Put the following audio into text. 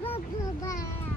爸爸。